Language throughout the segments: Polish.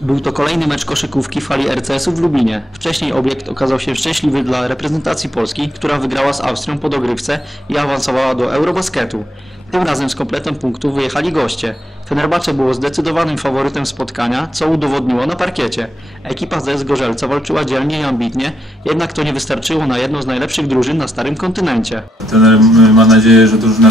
Był to kolejny mecz koszykówki w hali RCS-u w Lublinie. Wcześniej obiekt okazał się szczęśliwy dla reprezentacji Polski, która wygrała z Austrią po dogrywce i awansowała do Eurobasketu. Tym razem z kompletem punktów wyjechali goście. Fenerbahce było zdecydowanym faworytem spotkania, co udowodniło na parkiecie. Ekipa z Gorzelca walczyła dzielnie i ambitnie, jednak to nie wystarczyło na jedną z najlepszych drużyn na starym kontynencie. Trener ma nadzieję, że drużyna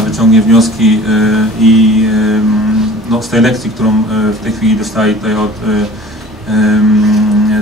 wyciągnie wnioski y, i no, z tej lekcji, którą y, w tej chwili dostaje tutaj od y,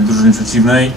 drużyny przeciwnej. Y,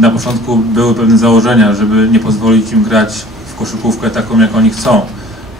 Na początku były pewne założenia, żeby nie pozwolić im grać w koszykówkę taką, jak oni chcą.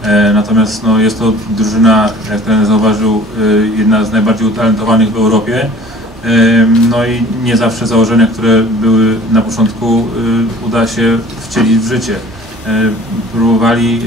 E, Natomiast no, jest to drużyna, jak trener zauważył, jedna z najbardziej utalentowanych w Europie. No i nie zawsze założenia, które były na początku, uda się wcielić w życie. Próbowali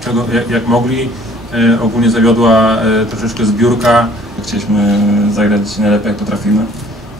czego, jak, jak mogli. Y, Ogólnie zawiodła y, troszeczkę zbiórka. Chcieliśmy zagrać najlepiej jak potrafimy.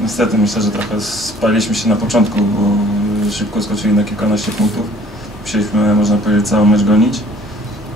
Niestety myślę, że trochę spaliliśmy się na początku, bo szybko skoczyli na kilkanaście punktów. Musieliśmy, można powiedzieć, cały mecz gonić.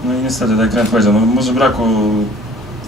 No i niestety, tak jak Grant powiedział, no może brakło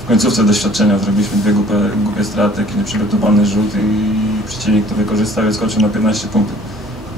w końcówce doświadczenia. Zrobiliśmy dwie głupie, głupie straty, jakiś nieprzygotowany rzut i przeciwnik to wykorzystał i skoczył na 15 punktów.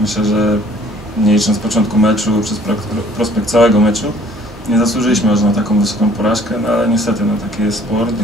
Myślę, że nie licząc początku meczu, przez pro- prospekt całego meczu, nie zasłużyliśmy aż na taką wysoką porażkę, no ale niestety, no taki jest sport.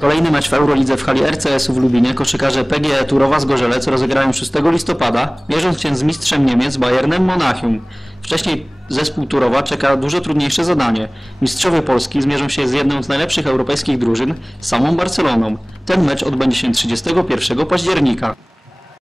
Kolejny mecz w Eurolidze w hali RCS-u w Lubinie koszykarze PGE Turowa z Gorzelec rozegrają 6 listopada, mierząc się z mistrzem Niemiec Bayernem Monachium. Wcześniej zespół Turowa czeka dużo trudniejsze zadanie. Mistrzowie Polski zmierzą się z jedną z najlepszych europejskich drużyn, samą Barceloną. Ten mecz odbędzie się 31 października.